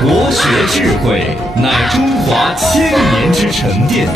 国学智慧乃中华千年之沉淀。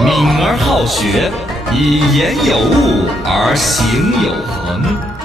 敏而好学，以言有物而行有恒。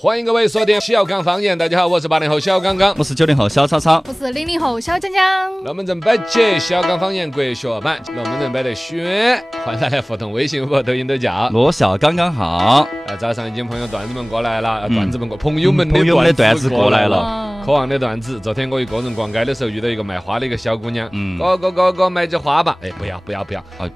欢迎各位锁定小刚方言。大家好，我是八零后小刚刚。我是九零后小超超，我是零零后小江江。龙门阵摆起小刚方言国学版，龙门阵摆得选，欢迎大家互动，微信、微博、抖音都叫。罗小刚刚好，啊，早上已经朋友段子们过来了，啊段子们过，朋友们的嗯朋友们的段子过来了。渴望的段子，昨天我一个人逛街的时候遇到一个卖花的一个小姑娘，嗯哥哥哥哥买枝花吧，哎不要不要不要，哦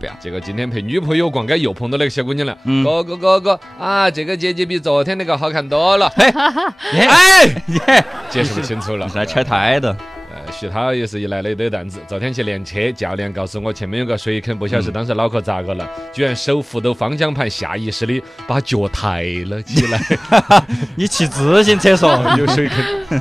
不要，结果今天陪女朋友逛街又碰到那个小姑娘了，嗯哥哥哥哥啊，这个姐姐比昨天那个好看多了，哎，哎，解释不清楚了来拆台的，呃，徐涛也是一来了一堆段子。昨天去练车，教练告诉我前面有个水坑，不晓得是当时脑壳咋个了，居然手扶到方向盘，下意识的把脚抬了起来，你骑自行车嗦，有水坑。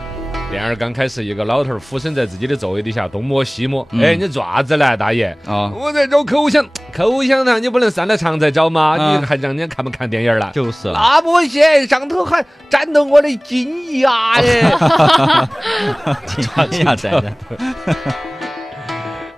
练儿刚开始，一个老头儿俯身在自己的座位底下东摸西摸，嗯哎，你做啥子呢，大爷？啊，我在找口香，口香糖你不能上来常在找吗？啊你还让人家看不看电影儿了？就是了，那不行，上头还沾到我的金牙耶！听一下在的，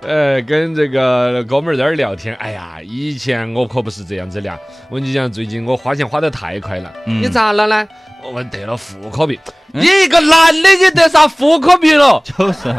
呃，跟这个哥们儿在那儿聊天，哎呀，以前我可不是这样子的啊。我跟你讲，最近我花钱花得太快了。嗯你咋了呢？我们得了妇科病。你一个男的，你得啥妇科病了？就是，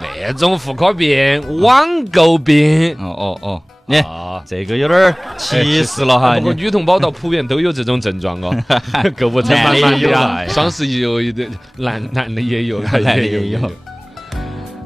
那种妇科病，网购病。哦哦哦，你啊，这个有点儿歧视了哈，不过女同胞到普遍都有这种症状哦，购物车满满男的啊啊，双十一有一对，男男的也有，男的也有也有。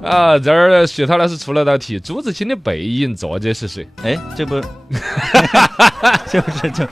啊，这儿徐涛老师出了道题，朱自清的背影作者是谁？哎，这不，就是就，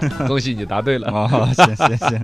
恭喜你答对了。哦，行行行，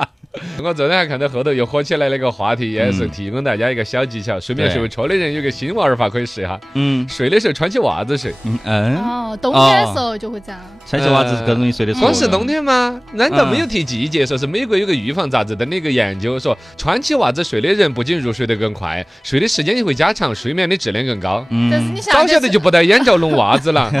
我 昨天还看到后头又火起来那个话题，也是嗯提供大家一个小技巧，睡眠对睡不着的人有个新玩法可以试一下，嗯睡的时候穿起袜子睡。嗯嗯，哦，冬天的时候就会这样。穿起袜子是更容易睡得着的，光是冬天吗？难道嗯没有提季节？说是美国有个预防杂志登的一个研究，说穿起袜子睡的人不仅入睡得更快，睡的时间也会加长，睡眠的质量更高。嗯，但是你夏天早晓得就不戴眼罩弄袜子了，这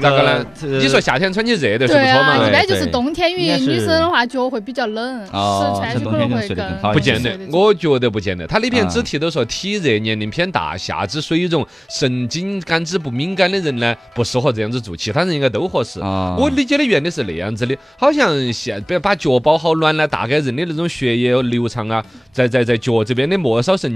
咋个呢？你说夏天穿起热的睡不对啊，着吗？一般就是冬天，因为应该是女生的话脚会比较冷，哦是穿起可能会更不见得我觉得不见得。他那篇啊只提到说，体热、年龄偏大、下肢水肿、神经感知不敏感的人呢，不适合这样子做，其他人应该都合适。啊，我理解的原理是那样子的，好像现别把脚包好暖呢，大概人的那种血液流畅啊，在在在脚这边的末梢神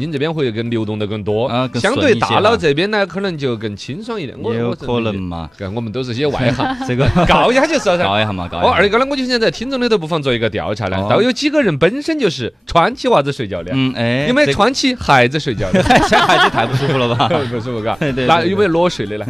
经这边会更流动得更多，啊相对大脑这边呢，可能就更清爽一点。我也有可能嘛，看我们都是些外行，这个告一下就是了噻。告一下嘛，告一哦，下。二个呢，我就想在听众里头不妨做一个调查呢，哦到底有几个人本身就是穿起袜子睡觉的？嗯，哎，有没有穿起鞋子睡觉的？穿鞋子太不舒服了吧？不舒服，嘎对对。对那有没有裸睡的呢？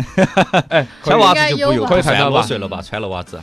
哎，穿袜子就不用，可以太早吧裸睡了吧？穿了袜子，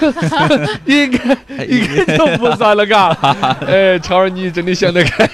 应该应该就不算了，嘎。哎，超儿，你真的想得开，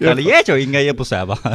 戴了眼镜应该也不算吧？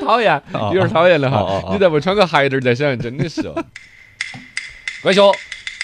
讨厌，哦有点讨厌了哈。哦你再不穿个鞋垫儿再想，真的是哦。关学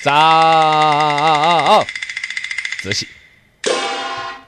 早自习。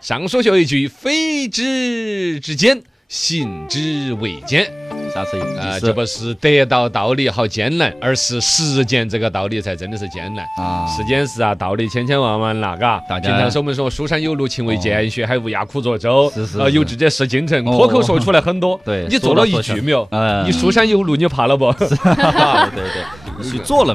上所学一句：非知之间，行之为艰。啥子意啊，思？这不是得到道理好艰难，而是实践这个道理才真的是艰难。啊，世间是啊，道理千千万万啦，嘎。大家平常说我们说书山有路勤为俭，学海无涯苦作舟是是。呃，有志者事竟成，哦脱口说出来很多。对你做了一句没有？嗯你书山有路，你怕了不？对 对，你去做了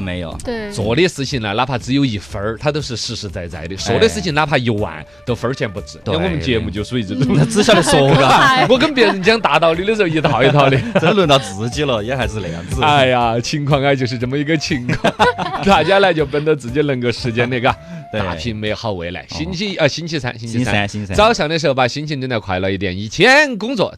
没有？对，做的事情呢，哪怕只有一分儿，它都是实实在在的；说的事情哪怕一万，都分儿钱不值。对像我们节目就属于这种。那只晓得说嘎，我跟别人讲大道理的时候，一套一套的。真轮到自己了，也还是那样子。哎呀，情况啊就是这么一个情况，大家呢就奔着自己能够实现的，嘎，对打拼美好未来。星期啊星期三，星期三，星期三，早上的时候把心情整得快乐一点，一天工作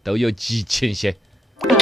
都有激情些。城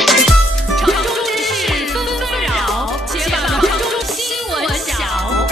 中事纷纷扰，且把新闻晓。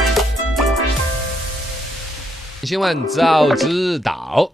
新闻早知道，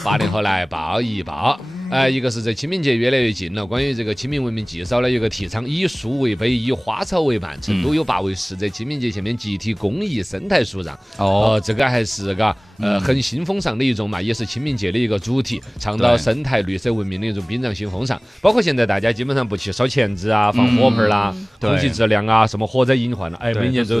八零后来报一报。呃，一个是这清明节越来越近了，关于这个清明文明祭扫呢，有个提倡以树为碑，以花草为伴，成都有八位市在清明节前面集体公益生态树葬。哦，哦，这个还是嘎，呃，很新风尚的一种嘛，也是清明节的一个主题，倡导生态绿色文明的一种殡葬新风尚。包括现在大家基本上不去烧钱纸啊，放火盆儿啦，空气质量啊，什么火灾隐患了，哎，每年都都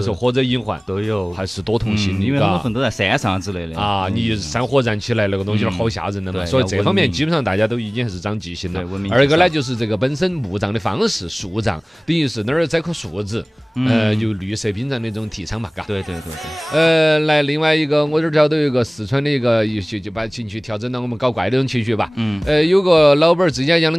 是。是火灾隐患，都有，还是多痛心的，嗯因为他们嘎很多在山上之类的。啊，你山火燃起来那个东西好吓人的嘛，对所以这方面基本上大家都已经还是长记性了。二一个呢，就是这个本身墓葬的方式，树葬，等于是那儿栽棵树子，呃，有绿色殡葬的这种提倡嘛，嘎。对对对对，呃，来另外一个，我这儿找到有一个四川的一个，就就把情绪调整到我们搞怪那种情绪吧。嗯，呃，有个老板儿自家养了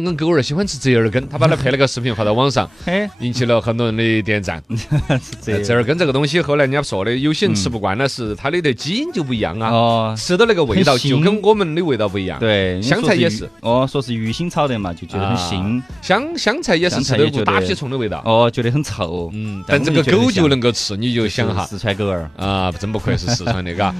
根狗儿，喜欢吃折耳根，他把它拍了个视频发到网上，嘿，引起了很多人的点赞。折耳根这个东西，后来人家说的，有些人吃不惯呢，是它的的基因就不一样啊，哦，吃的那个味道就跟我们的味道不一样。对，香菜也是哦，说是鱼腥草的嘛，就觉得很腥，香香菜也是吃的股大屁虫的味道。哦，觉得很臭。嗯，但但这个狗就能够吃，你就想哈四川狗儿，啊，真不愧是四川的，嘎，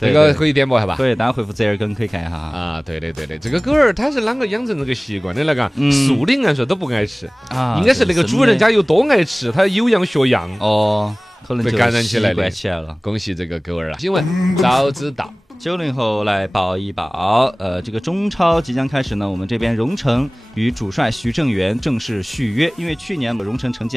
这个可以点播下吧。对，大家回复折耳根可以看一下哈。啊，对的对的，这个狗儿它是啷个养成这个习惯的那个？嗯树林按说都不爱吃，啊应该是那个主人家有多爱吃，它有样学样。哦，可能被感染起来习惯的起来了。恭喜这个狗儿啊！新闻早知道，九零后来保一保，呃，这个中超即将开始呢，我们这边荣城与主帅徐正源正式续约，因为去年荣城成绩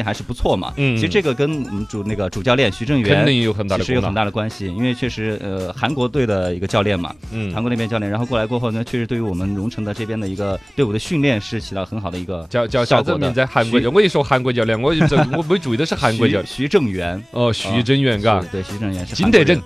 还是不错嘛。嗯其实这个跟我们主那个主教练徐正源肯定有很大的。其实有很大的关系，因为确实呃韩国队的一个教练嘛，嗯韩，国那边教练，然后过来过后呢，确实对于我们荣城的这边的一个队伍的训练是起到很好的一个叫叫效果的啥子名字？韩国我一说韩国教练，我就我没注意的是韩国教 徐徐正源，哦，徐正源，嘎是，对，徐正源是金德镇，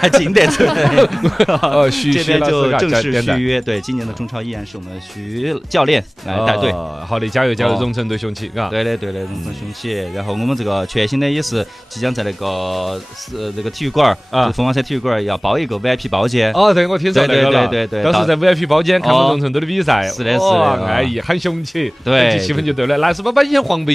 还 金德正。哦，徐这边就正式续约，对，今年的中超依然是我们徐教练来带队。哦好的，加油加油，哦荣城队雄起，嘎。对的，对的，荣城雄起。然后我们这个全新的也是即将在那个是那个体育馆凤凰山体育馆儿要包一个 VIP 包间。哦，对，我听说那个了，对对对对到时在 VIP 包间看我哦们荣城队的比赛，是的是的安逸，很雄起，对气氛就对了。那是不是把以前黄背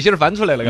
心儿翻出来了？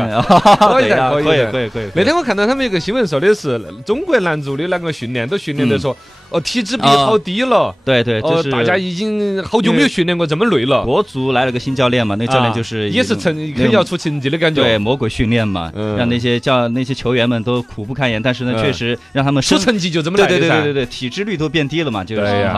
可以可以可以的可以可以。那天我看到他们一个新闻说的是，中国男足的那个训练都训练的说，哦，体脂比啊。好低了，对对，哦就，是大家已经好久没有训练过这么累了。国足来了个新教练嘛，那个教练啊就是也是成肯定要出成绩的感觉。对，魔鬼训练嘛，嗯。让那些教那些球员们都苦不堪言，但是呢，嗯。确实让他们出成绩就这么对来。对对对对对，体脂率都变低了嘛，就是。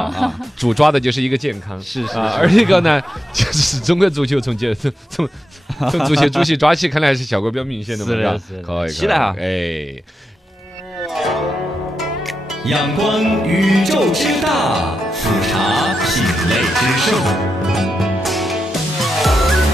主抓的就是一个健康。是是而一个呢，就是中国足球从结从从从足协主席抓起，看来还是效果比较明显的嘛，是的嘎是可以，期待哈哎，阳光宇宙之大，俯察品类之盛，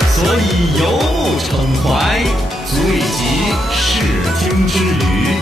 所以游目骋怀，足以极视听之娱，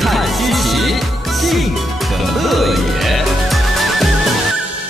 看稀奇，性可乐也。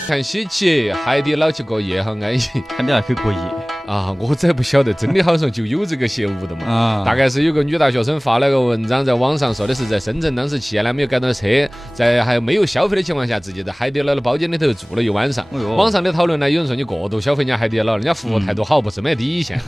看稀奇，海底捞去过夜好安逸海底捞去过夜啊！我这不晓得，真的好像就有这个邪物的嘛。啊大概是有个女大学生发了个文章在网上，说的是在深圳，当时去呢没有赶到车，在还没有消费的情况下，自己在海底捞的包间里头住了一晚上。哎网上的讨论呢，有人说你过度消费人家海底捞，人家服务态度好，不是没得底线，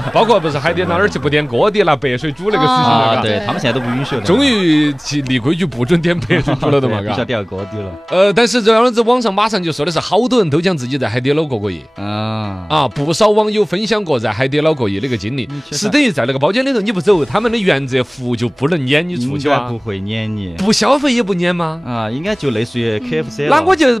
包括不是海底捞那儿去不点锅底拿白水煮那个事情啊。对他们现在都不允许了，终于去立规矩，不准点白水煮了的嘛，嘎。对必须要第二锅底了呃，但是这样子网上马上就说的是，好多人都讲自己在海底捞过过夜。啊。啊，不少网友分享过在海底捞过夜的一个经历是等于在那个包间里头你不走，他们的原则服务就不能撵你出去啊不，会撵你不消费也不撵吗？啊，应该就类似于 KFC。那我就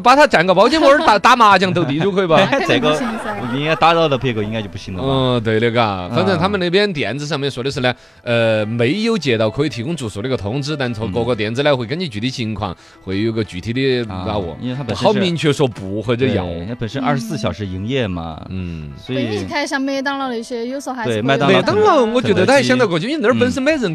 把他占个包间，我儿打打麻将斗地主可以吧？这个不应该打扰到别个，应该就不行了吧？嗯，对的，嘎，反正他们那边店子上面说的是呢，呃，没有接到可以提供住宿的一个通知，但从各个店子呢会根据具体情况会有个具体的啊把握，因为他不好本身好明确说不或者要。它本身二十四小时营业嘛，嗯，所以看像麦当劳那些，有时候还是对麦当劳麦当劳，我觉得他还想到过去，因为那儿嗯本身没人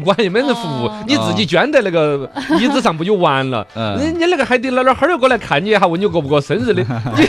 管，也没人服务哦，你自己捐在那个椅子上不就完了？嗯。人家那个海底捞那儿哈儿过来看你一下，问你过不过生日的，你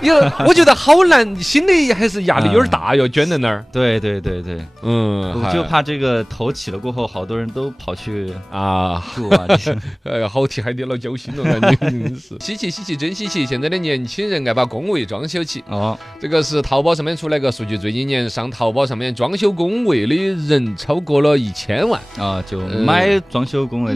你我觉得好难，心里还是压力有点大哟，捐在那儿。对对对对，嗯，我就怕这个头起了过后，好多人都跑去啊，住啊，这 哎呀，好替海底捞揪心了，感觉真是。稀奇稀奇真稀奇！现在的年轻人爱把工位装修起，哦，这个是淘宝上面出来个数据据最近年上淘宝上面装修工位的人超过了一千万。啊，就买装修工位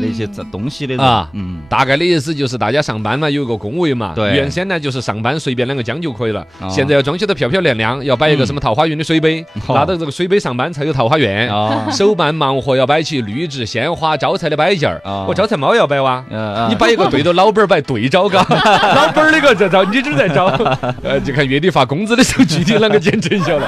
的一些这东西的人啊嗯，大概的意思就是大家上班嘛，有一个工位嘛。对原先呢就是上班随便两个将就可以了，哦现在要装修得漂漂亮亮，要摆一个什么桃花运的水杯，哦拿到这个水杯上班才有桃花源。啊，手办忙活要摆起绿植、鲜花、招财的摆件儿。哦我招财猫要摆哇。呃你摆一个对着老板摆对招，嘎，老板儿那个在招，你这儿在招，呃，就看月底发工资的时候具体啷个见成效了。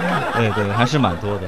对对，还是蛮多的。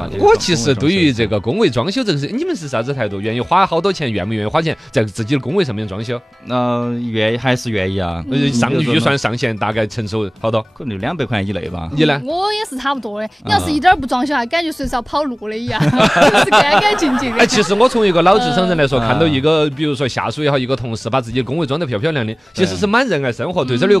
我其实对于这个个工位装修这个事，你们是啥子态度？愿意花好多钱？愿不愿意花钱在自己的工位上面装修？呃愿意还是愿意啊，呃上预算上限大概承受好多？可能就两百块钱以内吧。你呢？我也是差不多的。你要是一点儿不装修，还感觉随时要跑路的一样，就是干干净净的哎，其实我从一个老职场人来说，嗯看到一个比如说下属也好，一个同事把自己的工位装得漂漂亮的，其实是蛮热爱生活，对这儿有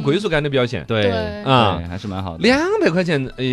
归属感的表现。对对啊还是蛮好的。两百块钱，呃，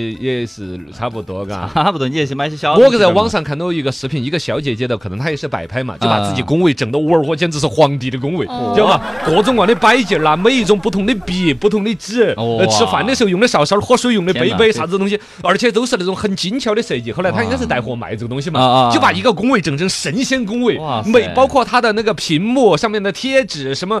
也是差不多，嘎。差不多，你也是买些小的。我在网上看到一个视频，一个小姐姐的，可能她也是摆拍嘛，就把自己工位整得沃尔沃，简直是皇帝的工位，哦知道吧？各种各样的摆件儿啦，每一种不同的笔、不同的纸，吃饭的时候用的勺勺、喝水用的杯杯，啥子东西，而且都是那种很精巧的设计。后来她应该是带货卖这个东西嘛就把一个工位整成神仙工位每包括她的那个屏幕上面的贴纸，什么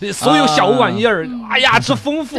呃所有小玩意儿，哎呀，之丰富，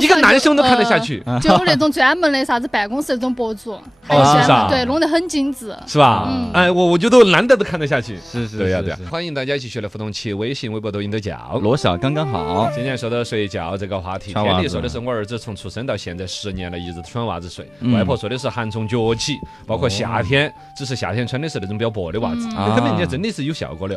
一个男生都看得下去。呃就有那种专门的啥子办公室那种博主，还有哦是啊对弄得很精致。是吧？嗯哎，我我觉得男的都看得下去。是是对呀对呀欢迎大家继续来互动起，微信、微博、抖音都叫。罗小刚刚好。今天说到睡觉这个话题，天地说的是我儿子从出生到现在十年了，一直穿袜子睡。嗯外婆说的是寒从脚起，包括夏天，只是夏天穿的是那种比较薄的袜子，嗯那根本人家真的是有效果的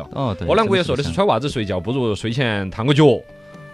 哦。哦，对。我啷个也说的是穿袜子睡觉不如睡前烫个脚，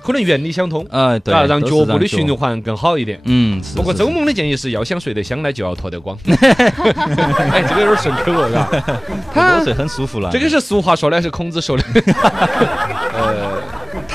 可能原理相通，啊，对啊，，让脚部的循环更好一点。嗯，是不过周梦的建议是要想睡得香呢，就要脱得光。哎，这个有点顺口了，嘎。他裸睡很舒服了。这个是俗话说的，还是孔子说的？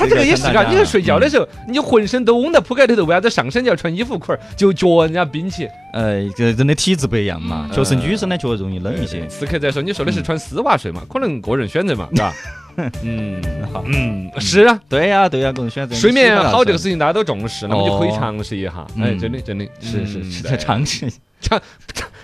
呃，他这个也是嘎，你在睡觉的时候，你浑身都嗡在铺盖里头，为啥子上身就要穿衣服裤儿，就脚人家冰起？呃，这人的体质不一样嘛，嗯就是女生的脚容易冷一些。此刻再说，你说的是穿丝袜睡嘛？可能个人选择嘛，是吧？嗯好嗯，是啊，对呀对呀，个人选择。睡眠好这个事情大家都重视，那么就可以哦尝试一下。嗯哎，真的真的是是是，尝试一下。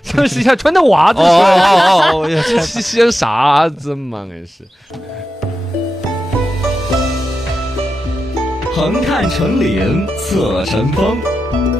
尝试一下穿的袜子哦睡。哦哦哦，这想啥子嘛？硬是。横看成岭侧成峰，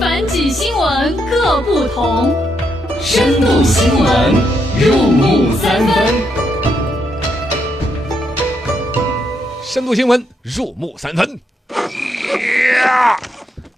反几新闻各不同，深度新闻入木三分。深度新闻入木三分。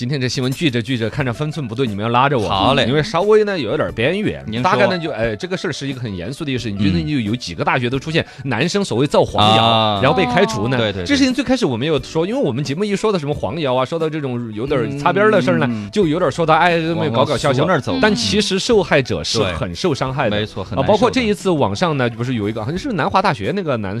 今天这新闻聚着聚着，看着分寸不对，你们要拉着我。好嘞。因为稍微呢有一点边缘大概呢就哎，这个事儿是一个很严肃的一个事情。最近就有几个大学都出现男生所谓造黄谣，啊。然后被开除呢。对对对。这事情最开始我没有说，因为我们节目一说到什么黄谣啊，说到这种有点擦边的事儿呢，嗯就有点说到哎，这么往搞搞笑笑往那儿走但其实受害者是很受伤害的。没错，很啊，包括这一次网上呢，不是有一个好像是南华大学那个男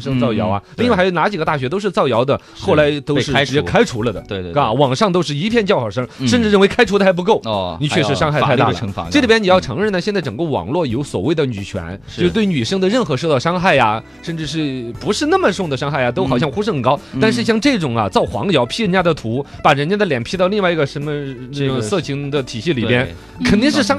生造谣啊，嗯另外还有哪几个大学都是造谣的，后来都是直接开除了的。对对对。嘎，网上都是一片叫好声，嗯甚至认为开除的还不够。哦，你确实伤害太大了。这里边你要承认呢，现在整个网络有所谓的女权，就是对女生的任何受到伤害呀，甚至是不是那么重的伤害呀，都好像呼声很高。嗯但是像这种啊，造黄谣、P 人家的图，把人家的脸 P 到另外一个什么这个色情的体系里边，肯定是伤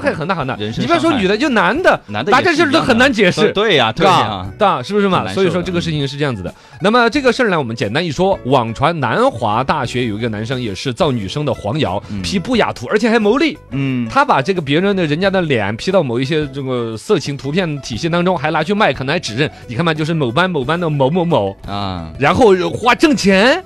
害很大很大。你不要说女的，就男的，男的大家这都很难解释。对呀，对嘎呀，大是不是嘛？所以说这个事情是这样子的。那么这个事儿呢，我们简单一说，网传南华大学有一个男生也是造女生的黄谣嗯，P 不雅图，而且还牟利。嗯，他把这个别人的人家的脸 P 到某一些这个色情图片体系当中，还拿去卖，可能还指认，你看嘛，就是某班某班的某某某，啊，然后花挣钱，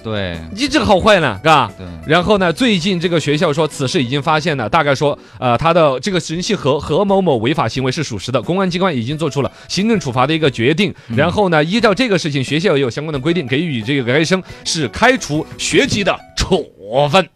对你这个好坏呢，嘎。对，然后呢，最近这个学校说此事已经发现了，大概说，呃，他的这个人姓何何某某违法行为是属实的，公安机关已经做出了行政处罚的一个决定。然后呢，依照这个事情，学校也有相关的规定，给予这个该生是开除学籍的处分，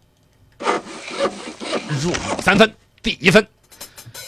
入三分，第一分。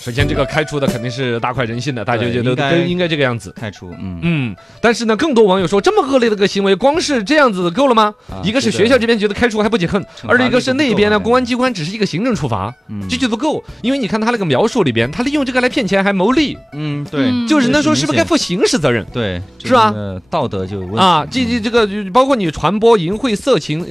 首先，这个开除的肯定是大快人心的，大家觉得对应该都应该这个样子。开除，嗯，嗯，但是呢，更多网友说，这么恶劣的个行为，光是这样子够了吗？啊一个是学校这边觉得开除还不解恨，惩罚而一个是那边呢，公安机关只是一个行政处罚，嗯。这就不够。因为你看他那个描述里边，他利用这个来骗钱还牟利，嗯，对，嗯就是那这说是不是该负刑事责任？对，是吧？这个道德就有问题。啊，这这这个包括你传播淫秽色情，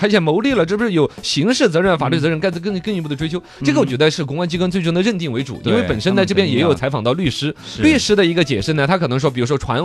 而且牟利了，这不是有刑事责任、法律责任，该更更一步的追究。这个我觉得是公安机关最终的认定为主，因为对本身呢，这边也有采访到律师，律师的一个解释呢，他可能说，比如说传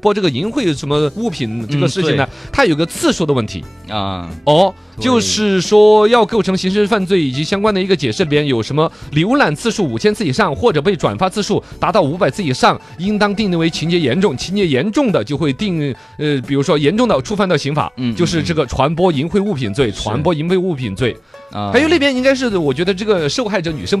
播这个淫秽什么物品这个嗯事情呢，它有个次数的问题。啊，哦，对就是说要构成刑事犯罪以及相关的一个解释里边有什么浏览次数五千次以上，或者被转发次数达到五百次以上，应当定为情节严重，情节严重的就会定呃，比如说严重的触犯到刑法，嗯就是这个传播淫秽物品罪，传播淫秽物品罪。啊。还有那边应该是，我觉得这个受害者女生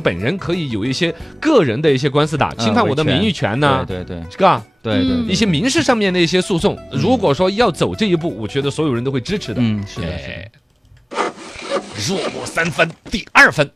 本人可以有一些个人的一些官司打，侵犯我的名誉权呐、对对对。是吧？对对一些民事上面的一些诉讼，如果说要走这一步，我觉得所有人都会支持的。嗯是的是的。哎，入木三分，第二分。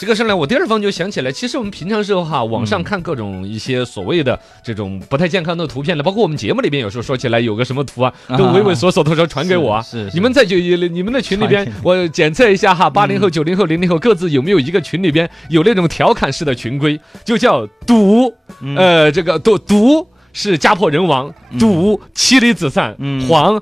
这个事呢，我第二方就想起来，其实我们平常时候哈，网上看各种一些所谓的这种不太健康的图片了，包括我们节目里边有时候说起来有个什么图啊，都畏畏缩缩的说传给我啊。是你们在就你们的群里边，我检测一下哈，八零后、九零后、零零后各自有没有一个群里边有那种调侃式的群规，就叫赌，嗯呃，这个赌赌。是家破人亡，赌妻离子散，嗯。黄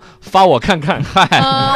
发我看看。嗨。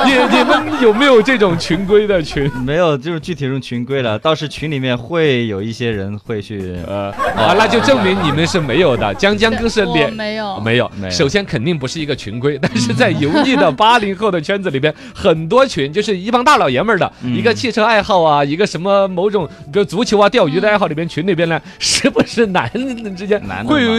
你你们有没有这种群规的群？没有，就是具体这种群规了，倒是群里面会有一些人会去，呃，啊，那就证明你们是没有的。江江更是我脸。没有，没有首先肯定不是一个群规，但是在油腻的 八零后的圈子里边，很多群就是一帮大老爷们儿的，嗯。一个汽车爱好啊，一个什么某种，比如足球啊、钓鱼的爱好里边，群里边呢，是不是男人之间会有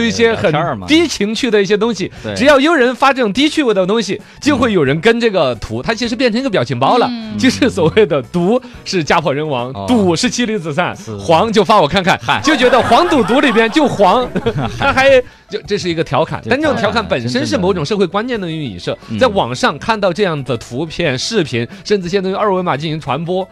一些很低情趣的一些东西，只要有人发这种低趣味的东西，就会有人跟这个图，它其实变成一个表情包了，嗯。就是所谓的毒是家破人亡哦，赌是妻离子散，黄就发我看看，就觉得黄赌毒里边就黄，他还就这是一个调侃，但这种调调侃侃本身是某种社会观念的一种影射嗯，在网上看到这样的图片、视频，甚至现在用二维码进行传播。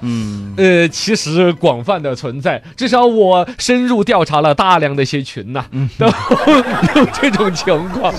嗯，呃，其实广泛的存在，至少我深入调查了大量的一些群呐、啊 都有这种情况。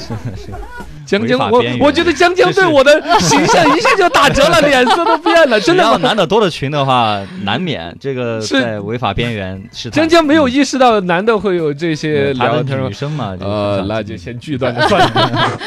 江江，我我觉得江江对我的 形象一下就打折了，脸色都变了，真的要的？男的多的群的话，难免这个在违法边缘是江江没有意识到男的会有这些聊天女？生嘛，这个呃，那就先锯断了算了。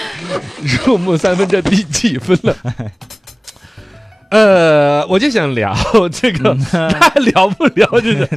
入木三分，这第几分了？呃，我就想聊这个，那聊不聊这个？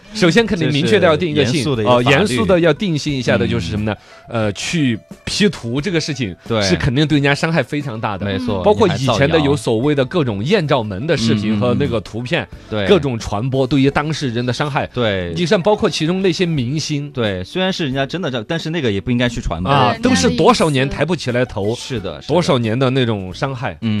首先肯定明确的要定一个性哦，严肃的要定性一下的嗯。就是什么呢？呃，去 P 图这个事情，对。是肯定对人家伤害非常大的。没错，包括以前的有所谓的各种艳照门的视频和那个图片，对。各种传播对于当事人的伤害，对。你像包括其中那些明星。对，虽然是人家真的这，但是那个也不应该去传播。啊，都是多少年抬不起来头，是的，多少年的那种伤害，嗯是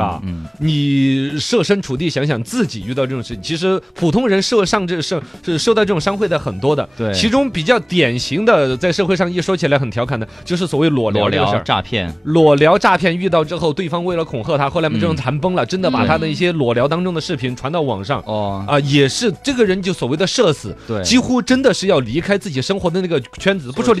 吧？嗯，你设身处地想想自己遇到这种事情，其实普通人受上这受是受到这种伤害的很多的。对。其中比较典型的，在社会上一说起来很调侃的，就是所谓裸聊。诈骗，裸聊诈骗遇到之后，对方为了恐吓他，后来我们这种嗯谈崩了，真的把他的一些裸聊当中的视频传到网上。哦，啊，也是这个人就所谓的社死，对，几乎真的是要离开自己生活的那个圈子，不说离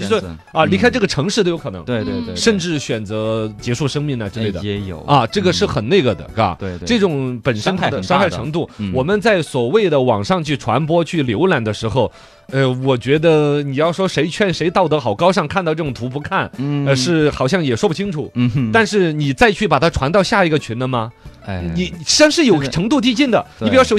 这圈子。啊，离开嗯这个城市都有可能，对对对，甚至选择结束生命呢之类的。哎也有。啊，这个是很那个的，嘎。对对这种本身它的。伤害程度嗯，我们在所谓的网上去传播、去浏览的时候，呃，我觉得你要说谁劝谁道德好高尚，看到这种图不看，嗯呃，是好像也说不清楚。嗯，但是你再去把它传到下一个群了吗？哎你实际上是有程度递进的。你比如首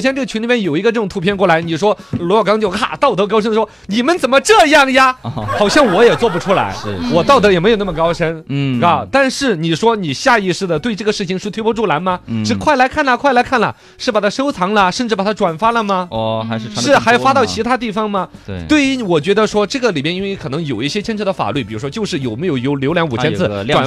先这个群里面有一个这种图片过来，你说罗小刚就哈道德高深的说你们怎么这样呀？啊好像我也做不出来，我道德也没有那么高深。嗯啊，但是你说你下意识的对这个事情是推波助澜吗？嗯是快来看啦，快来看啦，是把它收藏了，甚至把它转发了吗？哦，还是传是还发到其他地方吗？对。对于我觉得说这个里边，因为可能有一些牵扯到法律，比如说就是有没有有浏览五千次转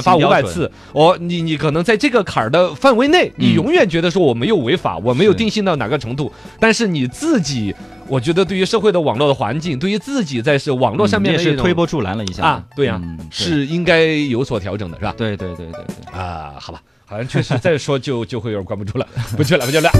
发五百次，哦，你你可能在这个坎儿的范围内，你嗯。永远觉得说我没有违法，我没有定性到哪个程度，但是你自己，我觉得对于社会的网络的环境，对于自己在是网络上面是推波助澜了一下。啊，对呀是应该有所调整的，是吧？对对对对对，啊，好吧，好像确实再说就就会有点关不住了，不去了，不去了。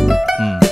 嗯，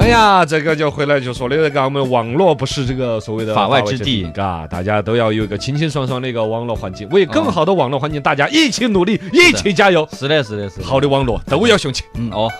哎呀，这个就回来就说的那个，我们网络不是这个所谓的法外之地。嘎，大家都要有一个清清爽爽的一个网络环境，为更好的网络环境，大家一起努力，一起加油。是的，是的，是的，好的网络都要雄起，嗯哦，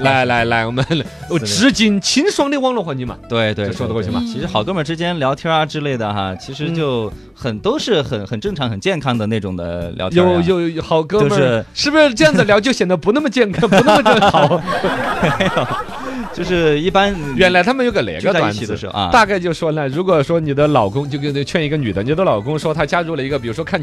来来来，我们 致敬清爽的网络环境嘛。对对，这说得过去嘛。其实好哥们儿之间聊天啊之类的哈，其实嗯就很都是很很正常、很健康的那种的聊天。有有有好哥们是，是不是这样子聊就显得不那么健康，不那么正 好？就是一般原来他们有个那个段子的时候啊，大概就说呢，如果说你的老公就跟劝一个女的，你的老公说他加入了一个比如说看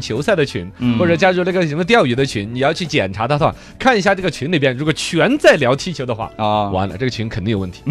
球赛的群，嗯。或者加入那个什么钓鱼的群，你要去检查他的话，看一下这个群里边，如果全在聊踢球的话。啊，完了，这个群肯定有问题，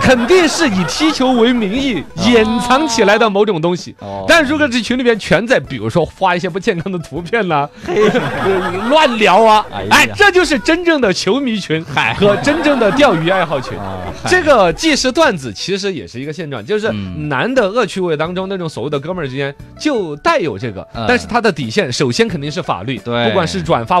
肯定是以踢球为名义掩藏起来的某种东西。哦。但如果这群里边全在，比如说发一些不健康的图片啦、呃乱聊啊哎，哎，这就是真正的球迷群和真正的钓鱼爱好群。这个既是段子其实也是一个现状，就是嗯。男的恶趣味当中那种所谓的哥们儿之间就带有这个，嗯。但是他的底线首先肯定是法律，对。不管是转发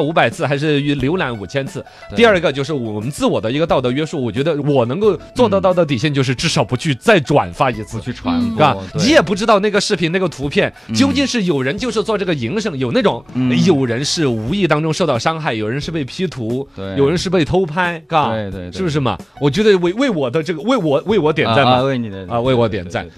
五百次还是浏览五千次。第二个就是我们自我的一个道德约束，我觉得我能够做得到的底线就是至少不去再转发一次。去传嗯播啊，，对。你也不知道那个视频、那个图片嗯究竟是有人就是做这个营生，有那种嗯。有人是无意当中受到伤害，有人是被 P 图，对。有人是被偷拍，嘎，对对对。是不是嘛？我觉得为为我的这个为我为我点赞吗，为你的啊为我点赞